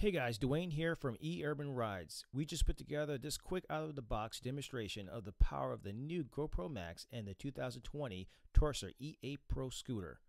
Hey guys, Dewayne here from eUrbanRides. We just put together this quick out of the box demonstration of the power of the new GoPro Max and the 2020 Toursor E8 Pro scooter.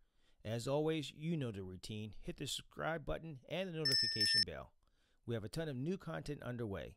As always, you know the routine. Hit the subscribe button and the notification bell. We have a ton of new content underway.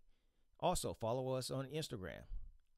Also, follow us on Instagram.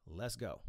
Let's go.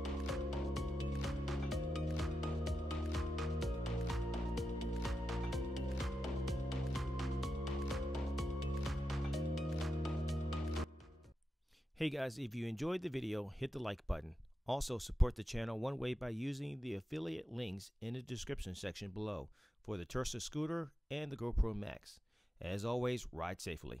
Hey guys, if you enjoyed the video, hit the like button. Also, support the channel one way by using the affiliate links in the description section below for the Toursor scooter and the GoPro Max. As always, ride safely.